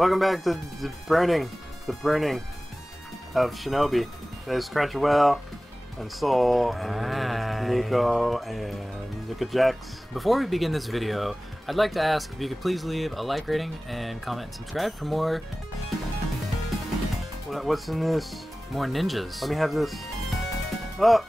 Welcome back to the burning, the burning of Shinobi. There's Crunchywhale and Soul and Hi. Nico and Nika Jax. Before we begin this video, I'd like to ask if you could please leave a like rating and comment and subscribe for more What, what's in this? more ninjas. Let me have this. Oh.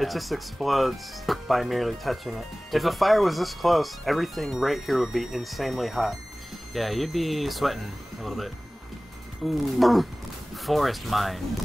It just explodes by merely touching it. If the fire was this close, everything right here would be insanely hot. Yeah, you'd be sweating a little bit. Ooh. Forest mine.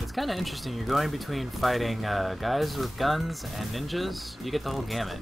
It's kind of interesting. You're going between fighting uh, guys with guns and ninjas. You get the whole gamut.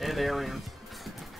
And aliens.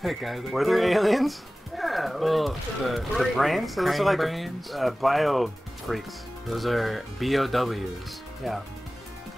Hey guys Were there aliens? Yeah. Well, the, The brains? Those are like brains? uh, bio freaks. those are BOWs. Yeah.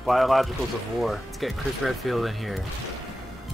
Biologicals of war. Let's get Chris Redfield in here,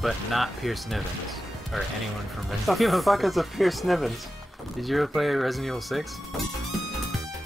but not Piers Nivans or anyone from What Resident the fuck is a Piers Nivans? Did you ever play Resident Evil 6?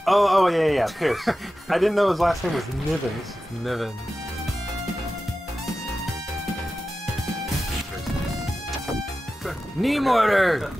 Oh, oh yeah, yeah, yeah, Piers. I didn't know his last name was Nivans. Niven. Knee mortar!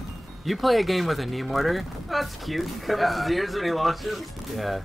You play a game with a knee mortar? That's cute. He covers his ears when he launches. Yeah.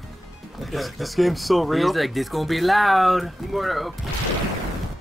This game's so real. He's like, this gonna be loud. You more OP.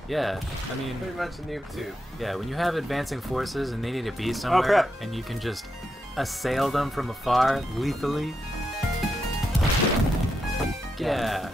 Yeah, I mean, Pretty much a noob too. yeah, when you have advancing forces and they need to be oh, somewhere, crap. and you can just assail them from afar lethally. Yeah.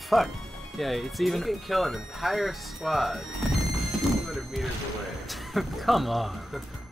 Fuck. Yeah, it's even. You even. can kill an entire squad 200 meters away. Come on.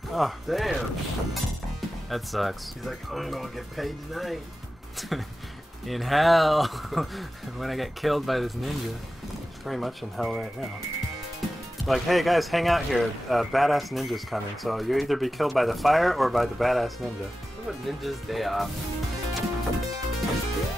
Oh, Damn. That sucks. He's like, I'm gonna get paid tonight. in hell when I get killed by this ninja. it's pretty much in hell right now. Like, hey guys, hang out here. Uh, badass ninja's coming. So you either be killed by the fire or by the badass ninja. What about Ninja's Day Off?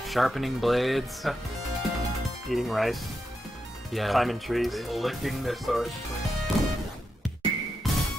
Sharpening blades. Eating rice, Yeah. climbing trees. Licking their swords.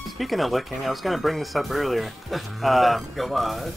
Speaking of licking, I was gonna bring this up earlier. Um, Go on.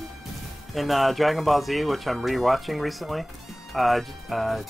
In uh, Dragon Ball Z, which I'm rewatching recently, uh, uh,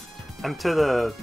I'm to the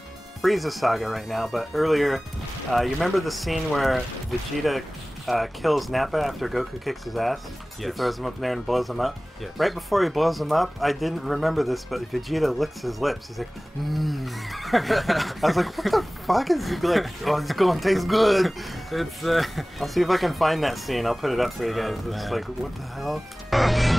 Frieza saga right now. But earlier, uh, you remember the scene where Vegeta uh, kills Nappa after Goku kicks his ass? He throws him up in there and blows him up. Yes. Right before he blows him up, I didn't remember this, but Vegeta licks his lips. He's like, mmm. I was like, what the fuck is he like? Oh, it's going to taste good. It's uh, I'll see if I can find that scene. I'll put it up for you guys. Oh, it's man. like, what the hell?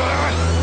Um,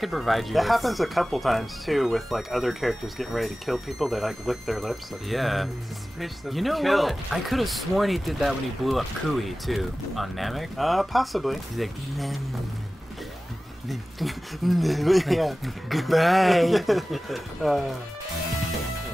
could provide you. That with, happens a couple times too with like other characters getting ready to kill people. They like lick their lips. Like, Yeah. Suspicion of You know kill. what? I could have sworn he did that when he blew up Cui too on Namek. Uh, possibly. He's like, yeah. goodbye. Uh,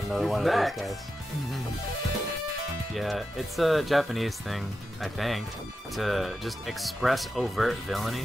another He's one back. of those guys. Yeah, it's a Japanese thing, I think, to just express overt villainy.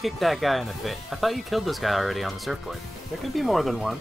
Kick that guy in the face. I thought you killed this guy already on the surfboard. There could be more than one.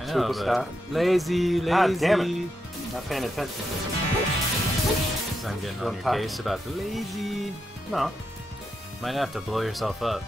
I know, Superstar. but lazy, lazy. Ah, damn it. Not paying attention. So I'm getting on your case about the lazy. No, Might have to blow yourself up.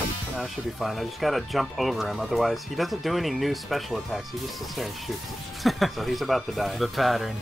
It should be fine. I just gotta jump over him. Otherwise, he doesn't do any new special attacks. He just sits there and shoots. so he's about to die. the pattern.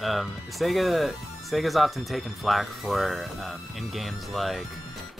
Um, Sega Sega's often taken flack for um, in games like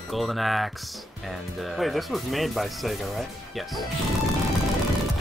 Golden Axe and uh, Wait, this was made by Sega, right? yes.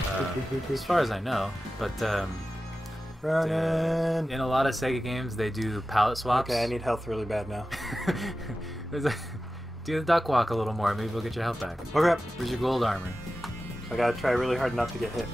Uh, as far as I know, but um, Running. in a lot of Sega games they do palette swaps. Okay, I need health really bad now. There's a, do the duck walk a little more. Maybe we'll get your health back. Crap! Where's your gold armor? I gotta try really hard not to get hit.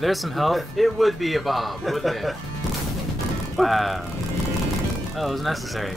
There's some health. It would be a bomb, wouldn't it? Wow. Oh, it was necessary.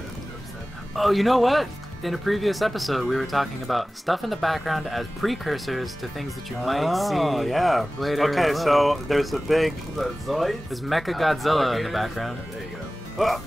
Oh, you know what? In a previous episode, we were talking about stuff in the background as precursors to things that you might oh, see yeah. later. Okay, in the so there's a big. The Zoids? there's Mecha Godzilla in the background. There you go. Oh,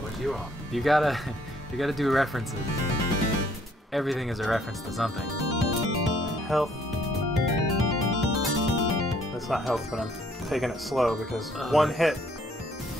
What you off? You gotta, you gotta do references. Everything is a reference to something. health. That's not health, but I'm taking it slow because Uh. one hit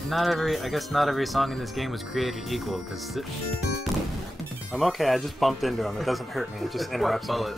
not every. I guess not every song in this game was created equal, because I'm okay. I just bumped into him. It doesn't hurt me. It just interrupts me. bullet.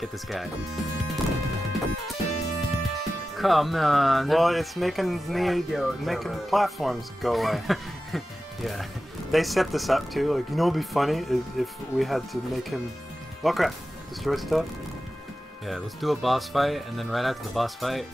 Get this guy. Come on. Well, it's making me Yo, making dumbass. platforms go away. yeah. they set this up too. Like, you know, what'd be funny if, if we had to make him. Oh crap! Destroy stuff. Yeah, let's do a boss fight, and then right after the boss fight,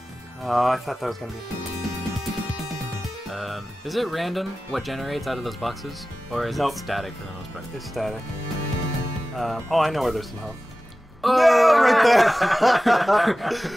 Oh, I thought that was gonna be. um, is it random what generates out of those boxes? Or is Nope. it static for the most part? It's static. Um, oh, I know where there's some health. Oh, right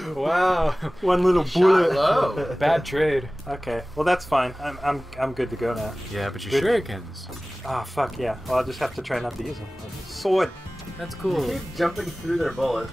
there. wow. One little Shot bullet. low. Bad trade. Okay, well that's fine. I'm I'm I'm good to go now. Yeah, but your Good. shurikens. Ah, fuck yeah. Well, I'll just have to try not to use them. Sword. That's cool. You keep jumping through their bullets.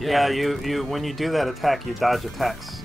Yeah. you you when you do that attack, you dodge attacks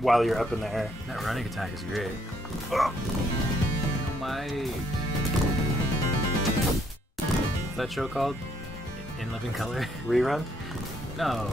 while you're up in the air. That running attack is great. Oh my. What's that show called? In Living Color? Rerun. No.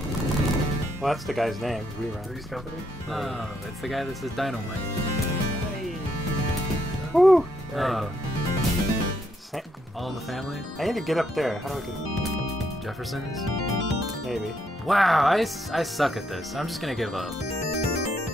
Well, that's the guy's name. Rerun. Three's Company? No, it's the guy that says Dynamite. Woo! Oh, Sa- All in the Family? I need to get up there. How do I get? Jeffersons? Maybe. Wow, I, I suck at this. I'm just gonna give up.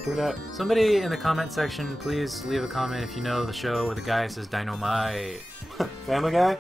Do that. Somebody in the comment section, please leave a comment if you know the show where the guy says Dynamite. Family Guy.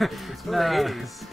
It's from Nah. the 80s.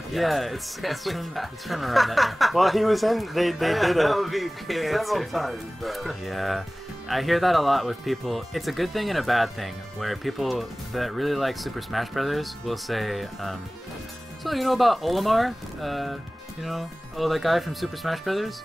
Yeah, it's it's Family from it's from around that year. Well, he was in. They they did that a. would be several times, though. Yeah, I hear that a lot with people. It's a good thing and a bad thing, where people that really like Super Smash Brothers will say, um, "So you know about Olimar? Uh, you know, oh that guy from Super Smash Brothers,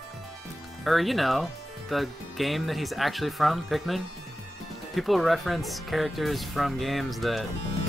or you know, the game that he's actually from, Pikmin." People reference characters from games that, you know,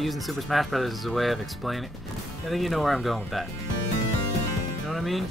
they use in Super Smash Brothers as a way of explaining. I think you know where I'm going with that. You know what I mean?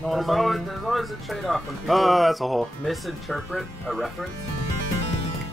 No, There's always, there's always a trade-off when people Oh, that's a hole. misinterpret a reference,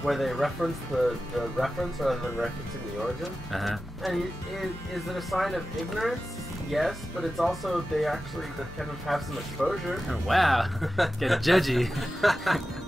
where they reference the, the reference rather than referencing the origin. Uh huh. And is, is it a sign of ignorance? Yes, but it's also they actually kind of have some exposure. Wow, get judgy.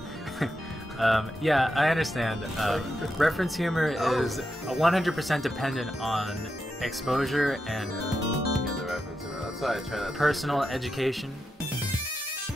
um, yeah, I understand. Um, reference humor is 100% dependent on exposure and Get the reference, you. That's why I try not to. personal education.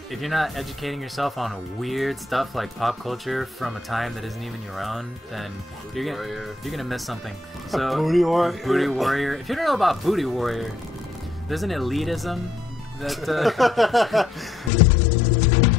If you're not educating yourself on weird stuff like pop culture from a time that isn't even your own, then you're gonna Warrior. you're gonna miss something. So Booty Warrior. Booty Warrior. If you don't know about Booty Warrior, there's an elitism that. Uh,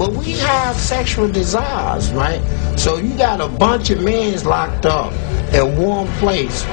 But we have sexual desires, right? So you got a bunch of men locked up in one place.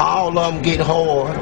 All of them get hard.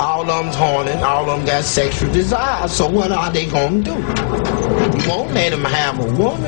All of them's horny. All of them got sexual desires. So what are they gonna do? You won't let them have a woman.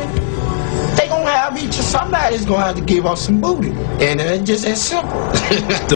They gonna have each. Somebody's gonna have to give us some booty, and it's just that simple.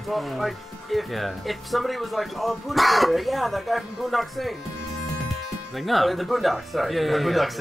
Well, like if Yeah. if somebody was like, "Oh, Booty Warrior, yeah, that guy from Boondock Saints." Like Uh, no. the Boondocks, sorry. Yeah, yeah, the yeah, Boondock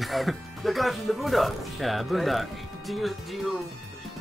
yeah. Uh, the guy from the Boondocks. Yeah, Boondock. Do you do you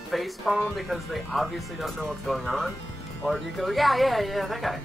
face palm because they obviously don't know what's going on, or do you go, "Yeah, yeah, yeah, that guy"?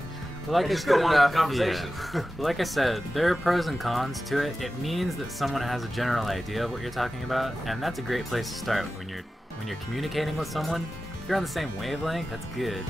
Like I just said, go on with conversation. Yeah. Like I said, there are pros and cons to it. It means that someone has a general idea of what you're talking about, and that's a great place to start when you're when you're communicating with someone. If you're on the same wavelength, that's good.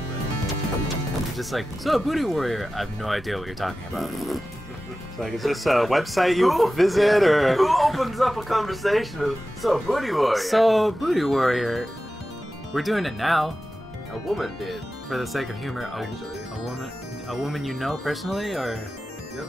But you're just like, so Booty Warrior. I have no idea what you're talking about. It's like, is this a website you Who- visit or? Who opens up a conversation with so Booty Warrior? So Booty Warrior, we're doing it now a woman did. for the sake of humor. A, Actually. a woman, a woman you know personally, or Yep.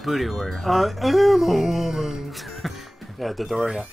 Booty Warrior. Huh? I am a woman. yeah, Dodoria.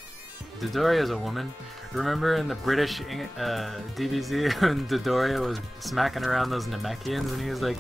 is a woman. Remember in the British uh, DBZ when Dodoria was smacking around those Namekians and he was like,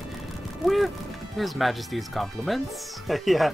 with His Majesty's compliments. yeah.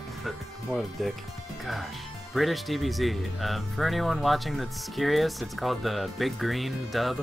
What a dick. Gosh. British DBZ. Um, for anyone watching that's curious, it's called the Big Green dub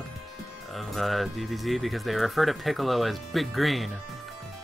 of uh, DBZ because they refer to Piccolo as Big Green.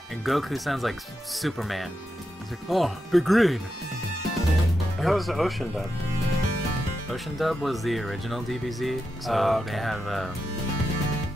And Goku sounds like Superman. He's like, oh, Big Green. How was the ocean dub? Ocean Dub was the original DBZ, so Oh, okay. they have um,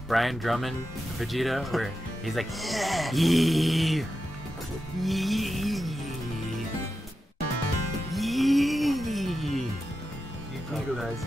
Brian Drummond Vegeta, where he's like, Yee. Yee. You Googleize.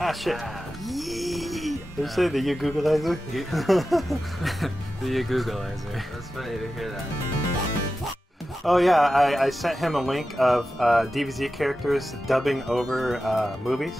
ah shit. Yee. Did you say the you Googleizer? You the you Googleizer. That's funny to hear that. Oh yeah, I, I sent him a link of uh, DBZ characters dubbing over uh, movies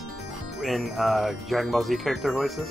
in uh, Dragon Ball Z character voices.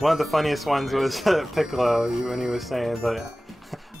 One of the funniest ones was Piccolo when he was saying that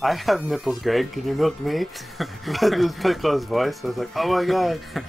"I have nipples, Greg. Can you milk me?" That was Piccolo's voice. I was like, "Oh my god!"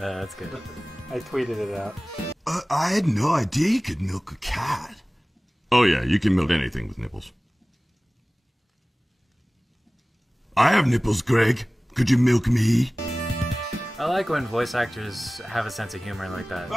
Uh, that's good. I tweeted it out. Uh, I had no idea you could milk a cat. Oh yeah, you can milk anything with nipples. I have nipples, Greg. Could you milk me? I like when voice actors have a sense of humor like that.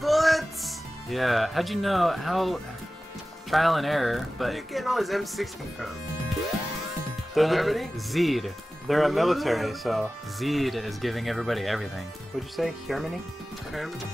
Bullets! Yeah, how'd you know how trial and error, Where are but you getting all his M60 from? They're, Germany? Zed. they're a military, so Zed is giving everybody everything. would you say Germany? Germany?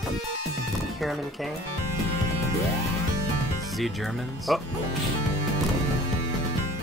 German King? Z Germans. Oh.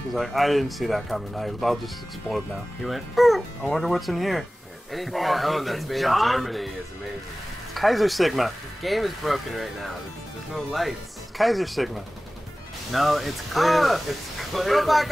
He's like, I didn't see that coming. I, I'll just explode now. He went. I wonder what's in here. Anything I own that's made in Germany is amazing. It's Kaiser Sigma. The game is broken right now. There's, there's no lights. It's Kaiser Sigma. No, it's clear. Ah! It's clearly. Robot!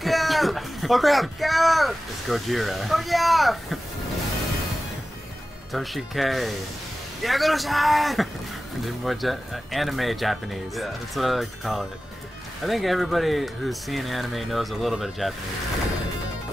Get him! Oh crap! Go! It's Gojira. Oh yeah! Toshike. Gonna more ja- uh, anime Japanese. Yeah. That's what I like to call it. I think everybody who's seen anime knows a little bit of Japanese.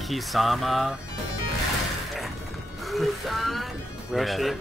Kisama, Roshi.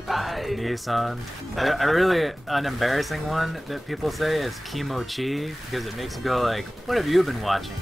Nissan. A, a really unembarrassing one that people say is Kimochi because it makes you go like, "What have you been watching?"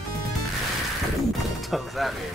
What does that mean?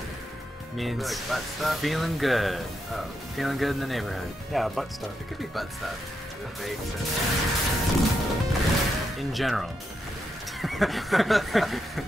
Means Like butt stuff? feeling good, Oh. feeling good in the neighborhood. Yeah, butt stuff. It could be butt stuff. In a vague sense. In general,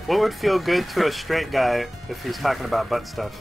What would feel good to a straight guy if he's talking about butt stuff?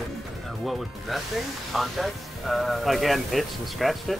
Uh, what would Nothing? Context? Uh, Like he hadn't itched and scratched it?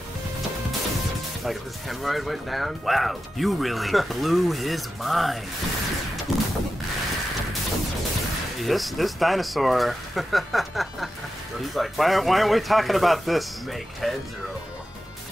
Like, If his hemorrhoid went down? Wow, you really blew his mind. this this dinosaur. looks like Why aren't, why aren't we talking about this? Make heads roll.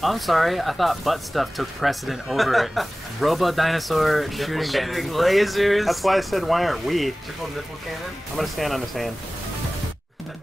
I'm sorry, I thought butt stuff took precedent over Robo Dinosaur shooting. cannon. Shooting lasers! That's why I said why aren't we? Triple nipple cannon? I'm gonna stand on the hand.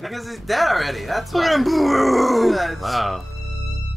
Because he's dead already, that's Look why. at him! Boo! That's Wow.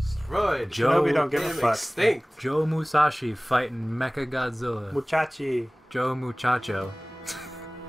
destroyed. Joe, Shinobi don't give Made a him fuck. extinct. Joe Musashi fighting Mecha Godzilla. Muchachi. Joe Muchacho.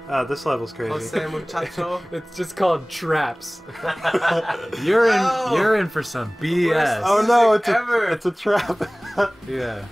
Oh, this level's crazy. Jose muchacho. It's just called traps. you're in. No. You're in for some BS. Oh no, it's Ever. a, it's a trap. Yeah.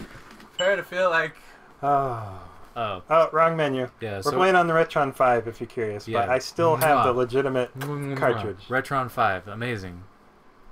Prepare to feel like oh. Oh. oh, wrong menu. Yeah. We're so playing on the Retron 5 if you're curious, but Yeah. I still have the Mwah. legitimate cartridge. Retron 5, amazing.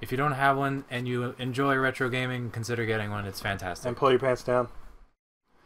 If you don't have one and you enjoy retro gaming, consider getting one. It's fantastic. And pull your pants down.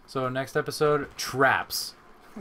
So next episode, traps.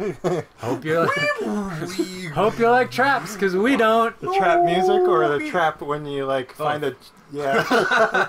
Hope you hope you like traps, cause we don't. The trap music or the trap when you like find a yeah.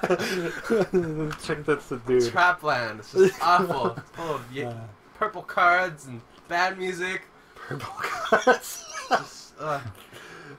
the chick that's the dude. Trapland. It's just awful. It's full of ye- Uh, purple cards and bad music. purple cards. Just, uh,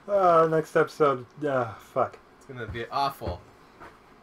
oh, next episode. Ah, fuck. it's gonna be awful.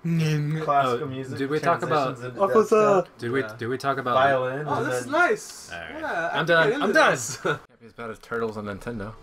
Classical Oh, music. Did we talk about? transitions into Officer. Did we Yeah. did we talk about? violin. Oh, and this is nice. Alright. Yeah, I I'm done. I'm done. this. Can't be as bad as Turtles on Nintendo.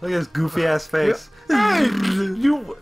Look at his goofy ass face. Hey, you.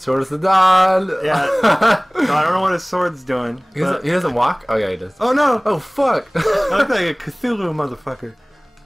Sword of the Dawn. Yeah. No, I don't know what his sword's doing. he, doesn't, he doesn't walk. Oh yeah, he does. Oh no! Oh fuck. I look like a Cthulhu motherfucker.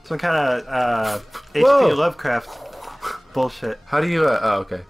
Some kind of uh, H.P. Whoa. Lovecraft bullshit. How do you? Uh, oh okay.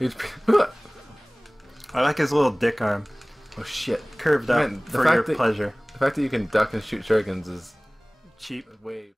HP. I like his little dick arm, oh shit. curved up Man, for your that- pleasure. The fact that you can duck and shoot shurikens is Cheap. way.